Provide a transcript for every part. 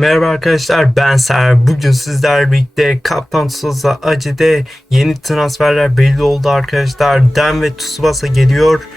Merhaba arkadaşlar ben Ser. Bugün sizlerle birlikte Kaptan Tsubasa Ace'de yeni transferler belli oldu arkadaşlar. Den ve Tsubasa geliyor.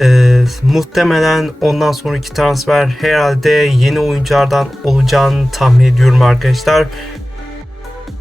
Ee, muhtemelen ondan sonraki transfer herhalde yeni oyunculardan olacağını tahmin ediyorum arkadaşlar.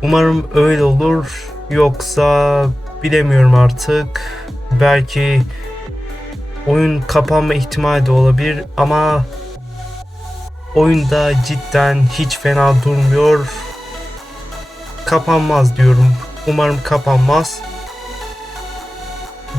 Umarım öyle olur. Yoksa bilemiyorum artık. Belki oyun kapanma ihtimali de olabilir ama oyunda cidden hiç fena durmuyor. Kapanmaz diyorum. Umarım kapanmaz.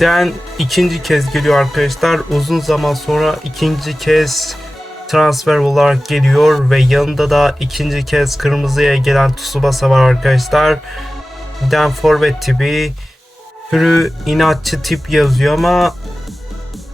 Den ikinci kez geliyor arkadaşlar. Uzun zaman sonra ikinci kez transfer olarak geliyor ve yanında da ikinci kez kırmızıya gelen Tsubasa var arkadaşlar. Den forvet tipi. Türü inatçı tip yazıyor ama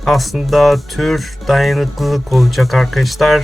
aslında tür dayanıklılık olacak arkadaşlar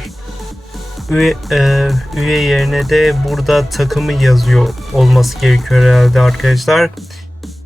üye, e, üye yerine de burada takımı yazıyor olması gerekiyor herhalde arkadaşlar.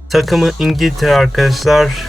Takımı İngiltere arkadaşlar.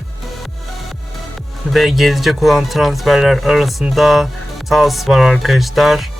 Ve gelecek olan transferler arasında Tals var arkadaşlar.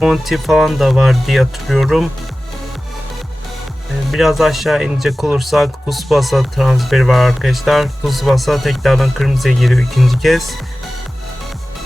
Monty falan da var diye hatırlıyorum. E, Biraz aşağı inecek olursak Tsubasa transferi var arkadaşlar. Tsubasa tekrardan kırmızıya giriyor ikinci kez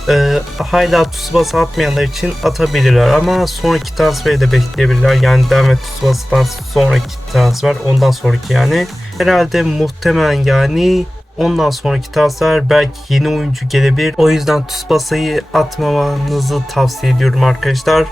e, hala Tsubasa atmayanlar için atabilirler ama sonraki transferi de bekleyebilirler. Yani devam et Tsubasa'dan sonraki transfer ondan sonraki yani. Herhalde muhtemelen yani ondan sonraki transfer belki yeni oyuncu gelebilir. O yüzden Tsubasa'yı atmamanızı tavsiye ediyorum arkadaşlar.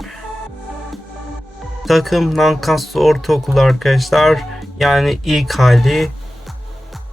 Takım Nankatsu Ortaokulu arkadaşlar. Yani ilk hali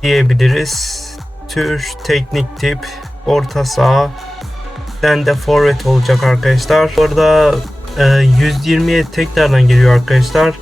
diyebiliriz. Tür, teknik tip, orta saha, den de forvet olacak arkadaşlar. Bu arada e, 120'ye tekrardan geliyor arkadaşlar.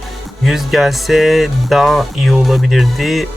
100 gelse daha iyi olabilirdi.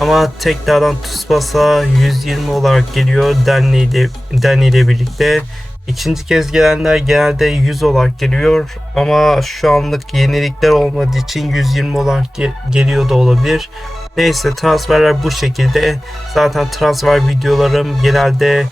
Ama tekrardan Tsubasa 120 olarak geliyor Denli ile, Denli ile birlikte. İkinci kez gelenler genelde 100 olarak geliyor ama şu anlık yenilikler olmadığı için 120 olarak ge- geliyor da olabilir. Neyse transferler bu şekilde. Zaten transfer videolarım genelde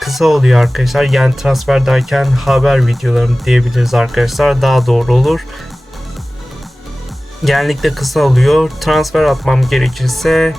kısa oluyor arkadaşlar. Yani transfer derken haber videolarım diyebiliriz arkadaşlar. Daha doğru olur. Genellikle kısa oluyor. Transfer atmam gerekirse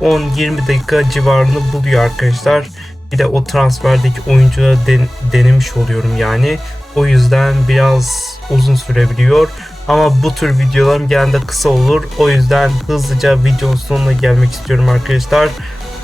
10-20 dakika civarını buluyor arkadaşlar. Bir de o transferdeki oyuncuya den- denemiş oluyorum yani. O yüzden biraz uzun sürebiliyor. Ama bu tür videolarım genelde kısa olur. O yüzden hızlıca videonun sonuna gelmek istiyorum arkadaşlar.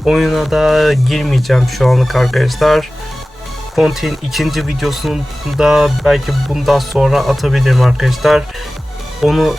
Oyuna da girmeyeceğim şu anlık arkadaşlar. Conti'nin ikinci videosunu da belki bundan sonra atabilirim arkadaşlar. Onu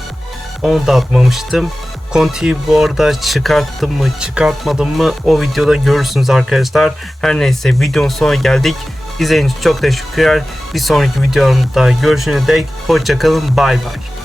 onu da atmamıştım. Conti'yi bu arada çıkarttım mı çıkartmadım mı o videoda görürsünüz arkadaşlar. Her neyse videonun sonuna geldik. İzlediğiniz için çok teşekkürler. Bir sonraki videolarımda görüşene dek hoşçakalın bay bay.